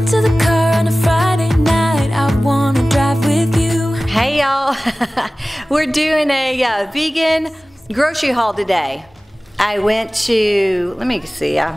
into the car on a Friday night. I wanna drive with you. Hey y'all, we're doing a uh, vegan grocery haul today. I went to, let me see, uh,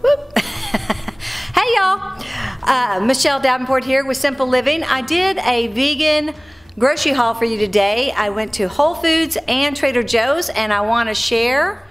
whoop. hey y'all, uh, Michele Davenport here with Simple Living. I did a vegan grocery haul for you today. I went to Whole Foods and Trader Joe's and I wanna share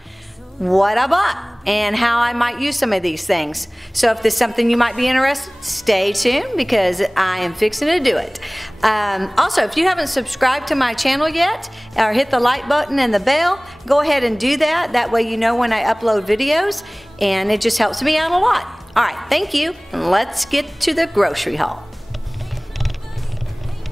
what I bought and how I might use some of these things. So if there's something you might be interested, stay tuned because I am fixing to do it. Um, also, if you haven't subscribed to my channel yet or hit the like button and the bell, go ahead and do that. That way you know when I upload videos and it just helps me out a lot. All right, thank you. And let's get to the grocery haul.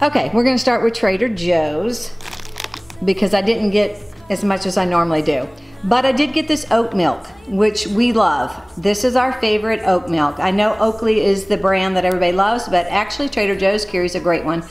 Okay, we're gonna start with Trader Joe's because I didn't get as much as I normally do. But I did get this oat milk, which we love. This is our favorite oat milk. I know Oatly is the brand that everybody loves, but actually Trader Joe's carries a great one,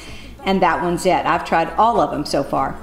and that one's it. I've tried all of them so far.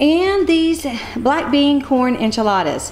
And these black bean corn enchiladas.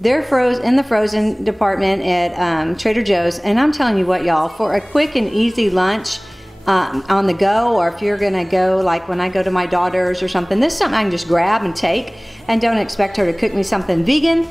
They're froze in the frozen department at um, Trader Joe's, and I'm telling you what, y'all, for a quick and easy lunch, um, on the go or if you're gonna go like when I go to my daughter's or something, this is something I can just grab and take and don't expect her to cook me something vegan.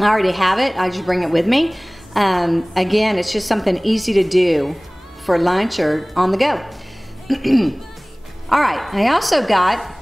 I already have it, I just bring it with me. Um, again, it's just something easy to do for lunch or on the go. All right, I also got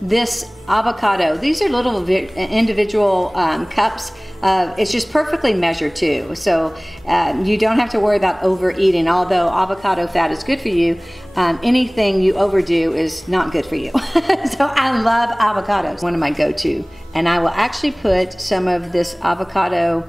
this avocado. These are little individual um, cups uh, it's just perfectly measured too. So um, you don't have to worry about overeating. Although avocado fat is good for you, um, anything you overdo is not good for you. so I love avocados, one of my go-to. And I will actually put some of this avocado,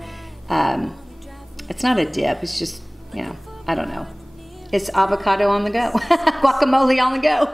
um, it's not a dip, it's just, you know, I don't know. It's avocado on the go, guacamole on the go.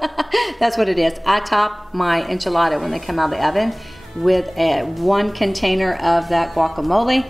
That's what it is. I top my enchilada when they come out of the oven with a, one container of that guacamole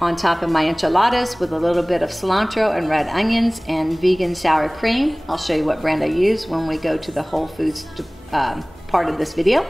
on top of my enchiladas with a little bit of cilantro and red onions and vegan sour cream. I'll show you what brand I use when we go to the Whole Foods um, part of this video.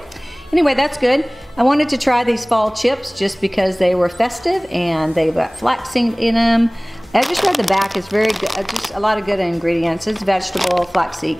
Anyway, that's good. I wanted to try these fall chips just because they were festive and they've got flaxseed in them. I just read the back, it's very good, uh, just a lot of good ingredients. It's vegetable, flaxseed,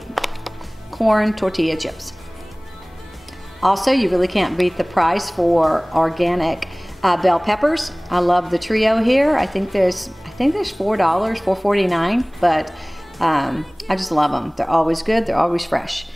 corn, tortilla chips. Also, you really can't beat the price for organic uh, bell peppers. I love the trio here. I think there's I think there's four dollars, four forty nine, but um, I just love them. They're always good. They're always fresh.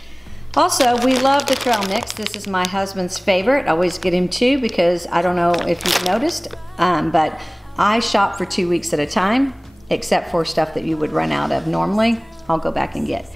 Also, we love the trail mix. This is my husband's favorite. I always get him two because I don't know if you've noticed, um, but I shop for two weeks at a time, except for stuff that you would run out of normally. I'll go back and get.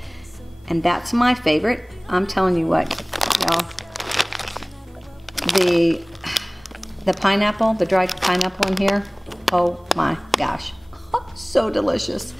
And that's my favorite. I'm telling you what, y'all the the pineapple, the dried pineapple in here. Oh my gosh, so delicious.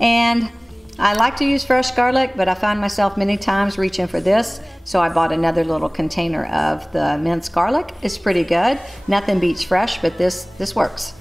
And I like to use fresh garlic, but I find myself many times reaching for this. So I bought another little container of the minced garlic. It's pretty good. Nothing beats fresh, but this, this works.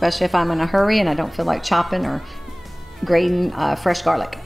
Especially if I'm in a hurry and I don't feel like chopping or grating uh, fresh garlic.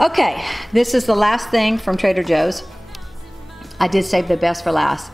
Okay, this is the last thing from Trader Joe's. I did save the best for last.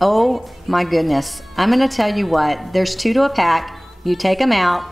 Oh my goodness. I'm going to tell you what, there's two to a pack. You take them out,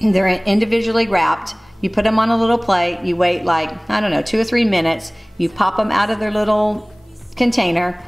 they're individually wrapped. You put them on a little plate, you wait like, I don't know, two or three minutes. You pop them out of their little container,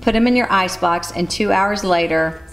put them in your ice box, and two hours later,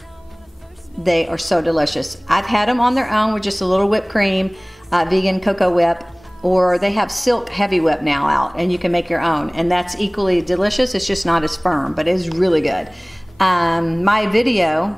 they are so delicious. I've had them on their own with just a little whipped cream, uh, vegan CocoWhip, or they have silk heavy whip now out and you can make your own and that's equally delicious it's just not as firm but it's really good um, my video,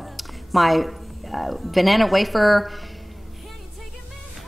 my uh, banana wafer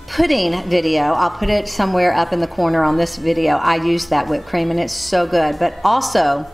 pudding video, I'll put it somewhere up in the corner on this video. I use that whipped cream and it's so good. But also,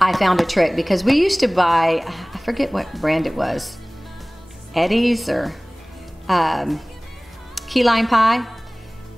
I found a trick because we used to buy, I forget what brand it was, Eddie's or um, key lime pie.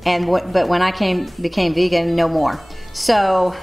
And what, but when I came became vegan, no more. So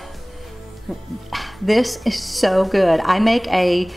this is so good. I make a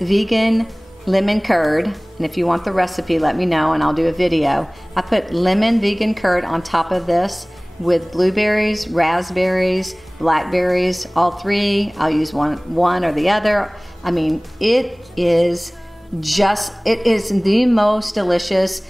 vegan lemon curd, and if you want the recipe, let me know and I'll do a video. I put lemon vegan curd on top of this with blueberries, raspberries, blackberries, all three. I'll use one, one or the other. I mean, it is just, it is the most delicious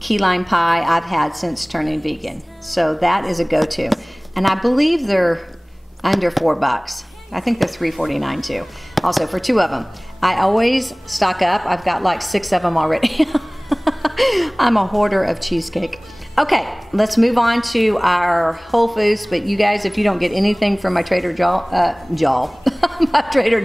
key lime pie I've had since turning vegan. So that is a go-to. And I believe they're under four bucks. I think they're $3.49 too. Also for two of them. I always stock up. I've got like six of them already. I'm a hoarder of cheesecake. Okay, let's move on to our Whole Foods. But you guys, if you don't get anything from my Trader Joe, uh, Joe, my Trader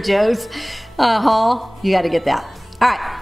Joe's uh, haul, you got to get that. All right.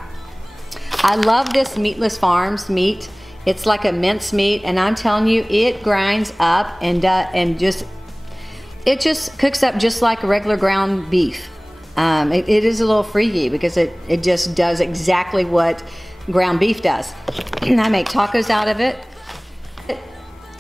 I love this Meatless Farms meat. It's like a mince meat, and I'm telling you, it grinds up and uh, and just it just cooks up just like regular ground beef. Um, it, it is a little freaky because it, it just does exactly what ground beef does. I make tacos out of it.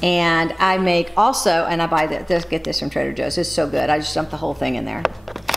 And I make also, and I buy this, get this from Trader Joe's. It's so good. I just dump the whole thing in there.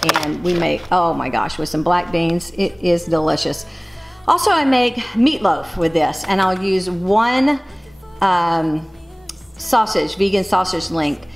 And we make, oh my gosh, with some black beans. It is delicious. Also, I make meatloaf with this, and I'll use one um, sausage, vegan sausage link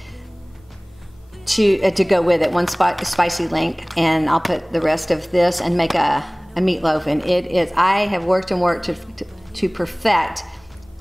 to uh, to go with it, one spi spicy link, and I'll put the rest of this and make a, a meatloaf. And it is, I have worked and worked to, to, to perfect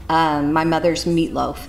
um, my mother's meatloaf.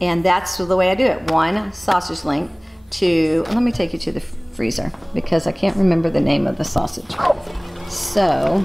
And that's the way I do it. One sausage link to, let me take you to the freezer because I can't remember the name of the sausage. So,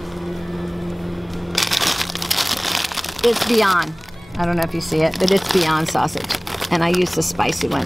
it's Beyond. I don't know if you see it, but it's Beyond sausage. And I use the spicy one.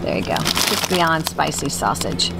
There you go. Just Beyond spicy sausage.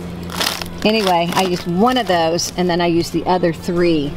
Anyway, I use one of those and then I use the other three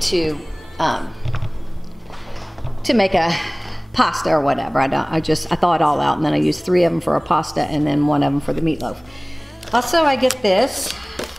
to um, to make a pasta or whatever. I don't. I just I thought it all out, and then I use three of them for a pasta, and then one of them for the meatloaf. Also, I get this.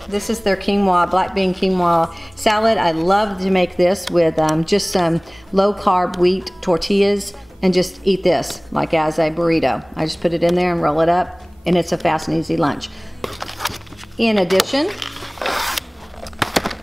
This is their quinoa, black bean quinoa salad. I love to make this with um, just some low carb wheat tortillas and just eat this like as a burrito. I just put it in there and roll it up, and it's a fast and easy lunch. In addition,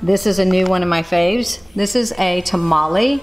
this is a new one of my faves. This is a tamale.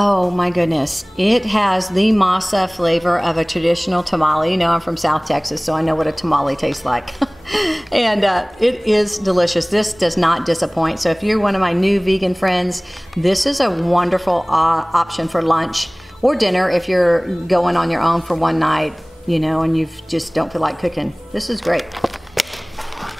Oh my goodness. It has the masa flavor of a traditional tamale. You know, I'm from South Texas, so I know what a tamale tastes like. and uh, it is delicious. This does not disappoint. So if you're one of my new vegan friends, this is a wonderful uh, option for lunch or dinner if you're going on your own for one night, you know, and you just don't feel like cooking. This is great.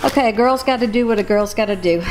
Okay, a girl's got to do what a girl's got to do.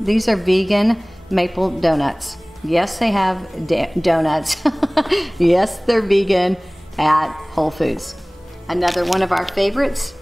These are vegan maple donuts. Yes, they have donuts. yes, they're vegan at Whole Foods. Another one of our favorites.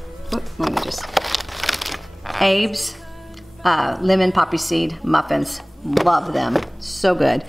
let me just. Abe's uh, lemon poppy seed muffins. Love them. So good.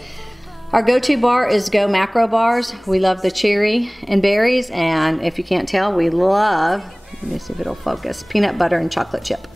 Our go-to bar is GoMacro Bars. We love the cherry and berries, and if you can't tell, we love, let me see if it'll focus, peanut butter and chocolate chip.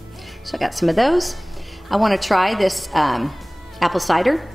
So I got some of those. I want to try this um, apple cider,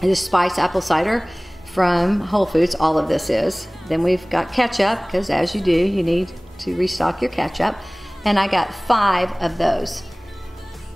this spice apple cider from Whole Foods. All of this is. Then we've got ketchup, because as you do, you need to restock your ketchup. And I got five of those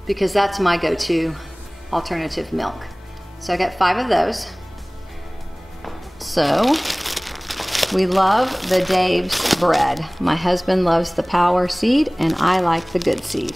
because that's my go-to alternative milk. So I got five of those. So we love the Dave's bread. My husband loves the power seed and I like the good seed.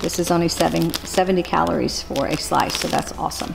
This is only 70 calories for a slice, so that's awesome.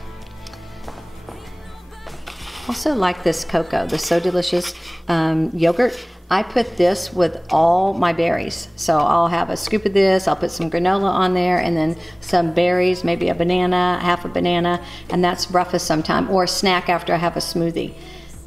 Also like this cocoa, the So Delicious um, yogurt. I put this with all my berries. So I'll have a scoop of this, I'll put some granola on there, and then some berries, maybe a banana, half a banana, and that's breakfast sometime, or a snack after I have a smoothie.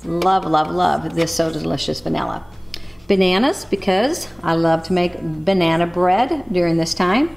Love, love, love this So Delicious vanilla. Bananas, because I love to make banana bread during this time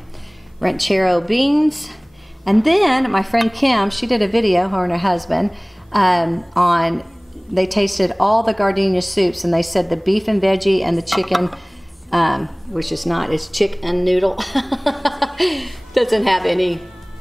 ranchero beans. And then my friend Kim, she did a video, her and her husband, um, on they tasted all the Gardein soups and they said the beef and veggie and the chicken, um, which is not, it's chicken noodle, doesn't have any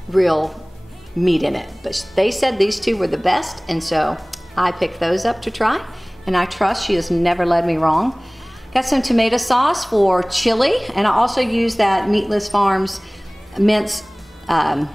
real meat in it. But they said these two were the best, and so I picked those up to try. And I trust she has never led me wrong. Got some tomato sauce for chili, and I also use that Meatless Farms mince um,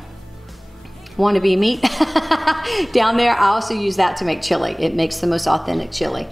wannabe meat down there. I also use that to make chili. It makes the most authentic chili.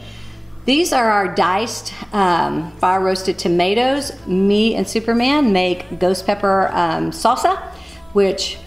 These are our diced um, fire roasted tomatoes. Me and Superman make ghost pepper um, salsa, which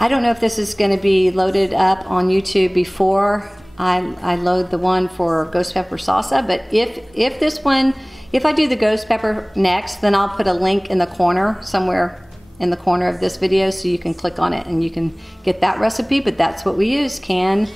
I don't know if this is going to be loaded up on YouTube before I, I load the one for ghost pepper salsa. But if if this one, if I do the ghost pepper next, then I'll put a link in the corner somewhere in the corner of this video so you can click on it and you can get that recipe. But that's what we use: canned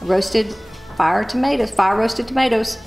roasted fire tomatoes, fire roasted tomatoes.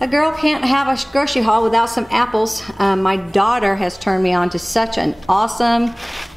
A girl can't have a grocery haul without some apples. Um, my daughter has turned me on to such an awesome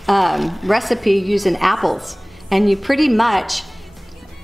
um, recipe using apples. And you pretty much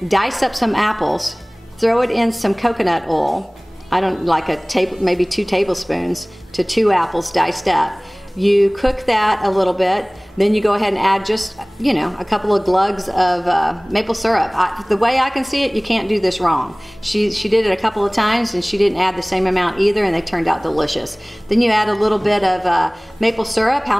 dice up some apples, throw it in some coconut oil. I don't like a table, maybe two tablespoons to two apples diced up. You cook that a little bit then you go ahead and add just, you know, a couple of glugs of uh, maple syrup. I, the way I can see it, you can't do this wrong. She, she did it a couple of times and she didn't add the same amount either and they turned out delicious. Then you add a little bit of uh, maple syrup, how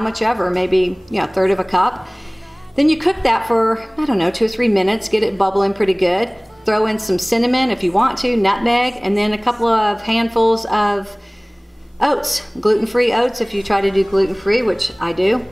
much ever, maybe, you know, a third of a cup. Then you cook that for, I don't know, two or three minutes, get it bubbling pretty good. Throw in some cinnamon if you want to, nutmeg, and then a couple of handfuls of oats, gluten-free oats if you try to do gluten-free, which I do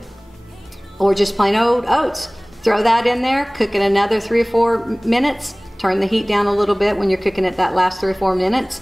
or just plain old oats. Throw that in there, cook it another three or four minutes. Turn the heat down a little bit when you're cooking it that last three or four minutes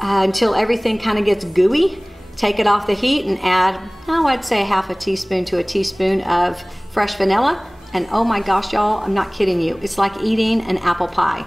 uh, until everything kind of gets gooey. Take it off the heat and add, oh, I'd say half a teaspoon to a teaspoon of fresh vanilla. And oh my gosh, y'all, I'm not kidding you. It's like eating an apple pie.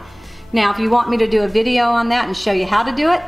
Now, if you want me to do a video on that and show you how to do it,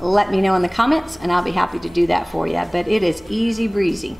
let me know in the comments and I'll be happy to do that for you. But it is easy breezy.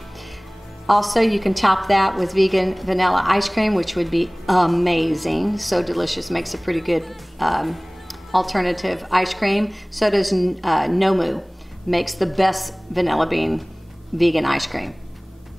Also, you can top that with vegan vanilla ice cream, which would be amazing. So delicious, makes a pretty good um, alternative ice cream. So does uh, Nomu, makes the best vanilla bean vegan ice cream.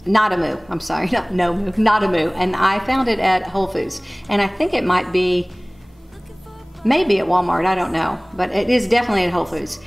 NadaMoo, I'm sorry, no moo. NadaMoo. And I found it at Whole Foods. And I think it might be, maybe at Walmart, I don't know. But it is definitely at Whole Foods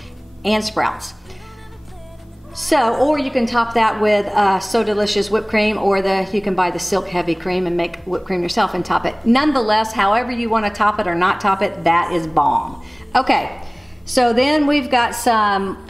and Sprouts. So, or you can top that with uh, So Delicious whipped cream or the you can buy the Silk Heavy cream and make whipped cream yourself and top it. Nonetheless, however you want to top it or not top it, that is bomb. Okay, so then we've got some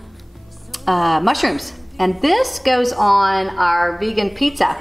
uh, mushrooms. And this goes on our vegan pizza.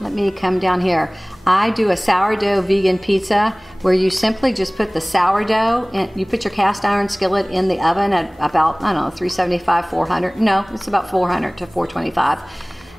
Let me come down here. I do a sourdough vegan pizza where you simply just put the sourdough and you put your cast iron skillet in the oven at about, I don't know, 375, 400. No, it's about 400 to 425.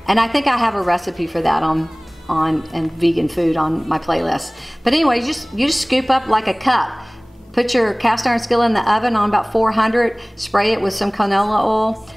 And I think I have a recipe for that on on and vegan food on my playlist. But anyway, you just you just scoop up like a cup. Put your cast iron skillet in the oven on about 400. Spray it with some canola oil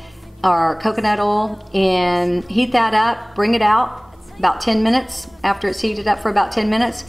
or coconut oil and heat that up. Bring it out about 10 minutes. After it's heated up for about 10 minutes,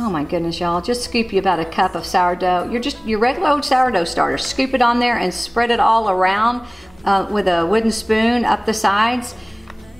Oh my goodness, y'all. Just scoop you about a cup of sourdough. You're just your regular old sourdough starter. Scoop it on there and spread it all around uh, with a wooden spoon up the sides.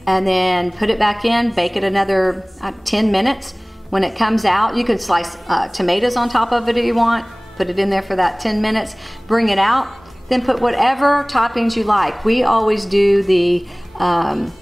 And then put it back in, bake it another uh, 10 minutes. When it comes out, you can slice uh, tomatoes on top of it if you want. Put it in there for that 10 minutes. Bring it out. Then put whatever toppings you like. We always do the um,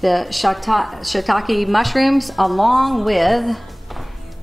the shiitake mushrooms along with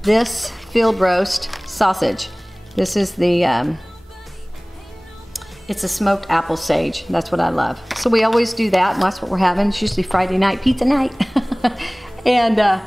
this field roast sausage. This is the, um, it's a smoked apple sage. That's what I love. So we always do that, that's what we're having. It's usually Friday night pizza night. and uh,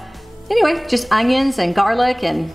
anyway, just onions and garlic and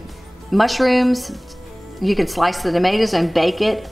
mushrooms. You can slice the tomatoes and bake it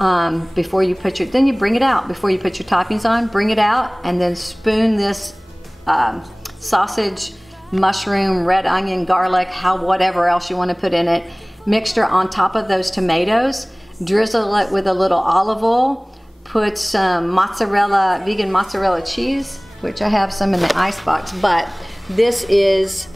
um, before you put your, then you bring it out. Before you put your toppings on, bring it out and then spoon this um, sausage mushroom, red onion, garlic, how whatever else you want to put in it, mixture on top of those tomatoes. Drizzle it with a little olive oil. Put some mozzarella, vegan mozzarella cheese, which I have some in the ice box, but this is,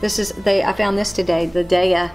this is, they, I found this today, the Daiya,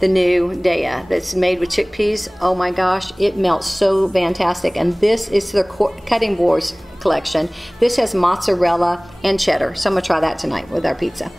the new Daiya that's made with chickpeas. Oh my gosh, it melts so fantastic. And this is the cutting boards collection. This has mozzarella and cheddar, so I'm gonna try that tonight with our pizza.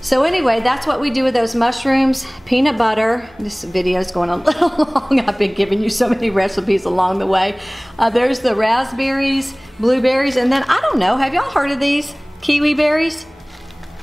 So anyway, that's what we do with those mushrooms. Peanut butter. This video is going a little long. I've been giving you so many recipes along the way. Uh, there's the raspberries, blueberries, and then I don't know, have y'all heard of these? Kiwi berries?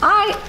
I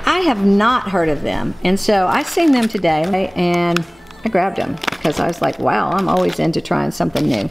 I have not heard of them. And so I seen them today and I grabbed them because I was like, wow, I'm always into trying something new.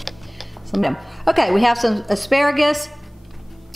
So, okay, we have some asparagus.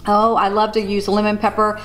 Oh, I love to use lemon pepper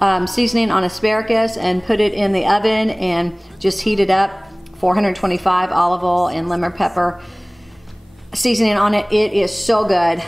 um, seasoning on asparagus and put it in the oven and just heat it up. 425 olive oil and lemon pepper seasoning on it. It is so good.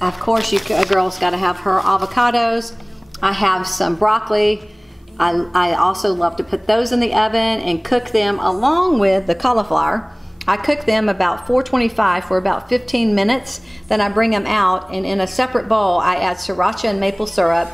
Of course, you a girl's got to have her avocados. I have some broccoli. I, I also love to put those in the oven and cook them along with the cauliflower. I cook them about 425 for about 15 minutes. Then I bring them out and in a separate bowl, I add sriracha and maple syrup.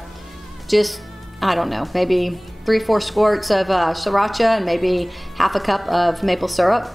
Just, I don't know, maybe three, four squirts of uh, sriracha and maybe half a cup of maple syrup.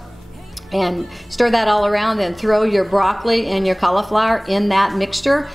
And stir that all around and throw your broccoli and your cauliflower in that mixture.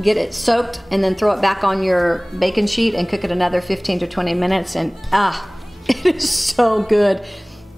Get it soaked and then throw it back on your baking sheet and cook it another 15 to 20 minutes. And ah, it is so good.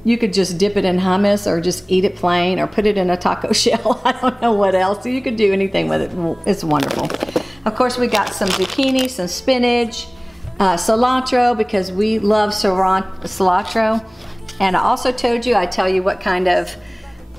You could just dip it in hummus or just eat it plain or put it in a taco shell. I don't know what else. You could do anything with it. It's wonderful. Of course, we got some zucchini, some spinach, uh, cilantro because we love cilantro. And I also told you, I tell you what kind of,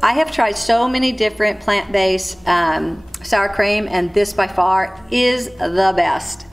I have tried so many different plant-based um, sour cream and this by far is the best.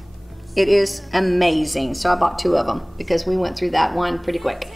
It is amazing. So I bought two of them because we went through that one pretty quick.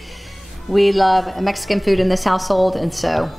We love Mexican food in this household and so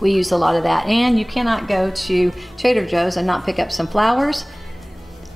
we use a lot of that. And you cannot go to Trader Joe's and not pick up some flowers.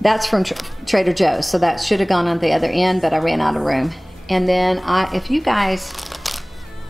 That's from Tr Trader Joe's, so that should have gone on the other end, but I ran out of room. And then I, if you guys,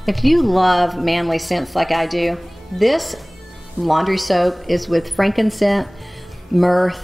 if you love manly scents like I do, this laundry soap is with frankincense, myrrh.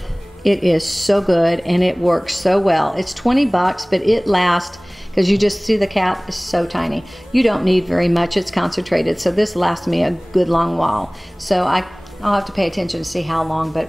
It is so good and it works so well. It's 20 bucks, but it lasts because you just see the cap is so tiny. You don't need very much, it's concentrated. So this lasts me a good long while. So I, I'll have to pay attention to see how long, but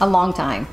a long time.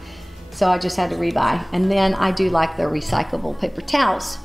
So I just had to rebuy. And then I do like the recyclable paper towels.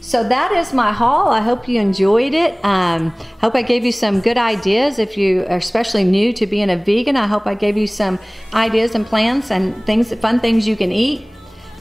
So that is my haul. I hope you enjoyed it. Um, hope I gave you some good ideas. If you are especially new to being a vegan, I hope I gave you some ideas and plans and things, fun things you can eat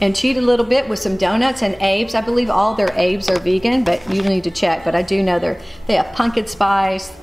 and cheat a little bit with some donuts and Abe's. I believe all their Abe's are vegan, but you need to check. But I do know they're, they have pumpkin spice.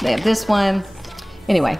They have this one. Anyway,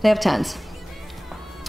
they have tons.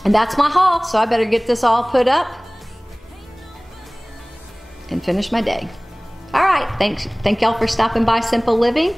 And that's my haul, so I better get this all put up and finish my day. All right, thanks, thank y'all for stopping by Simple Living.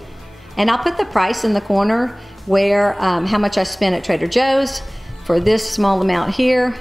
And I'll put the price in the corner where um, how much I spent at Trader Joe's for this small amount here,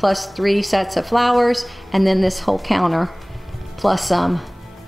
plus three sets of flowers, and then this whole counter, plus some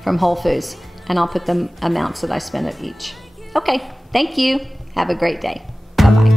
from Whole Foods. And I'll put the amounts that I spent at each. Okay, thank you. Have a great day. Bye-bye.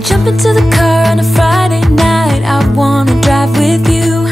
Jump into the car on a Friday night. I wanna drive with you.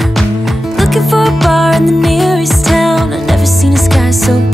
Looking for a bar in the nearest town. I've never seen a sky so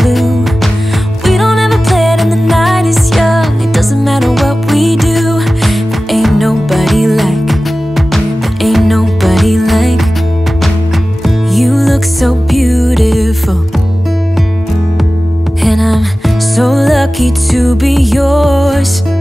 to be yours.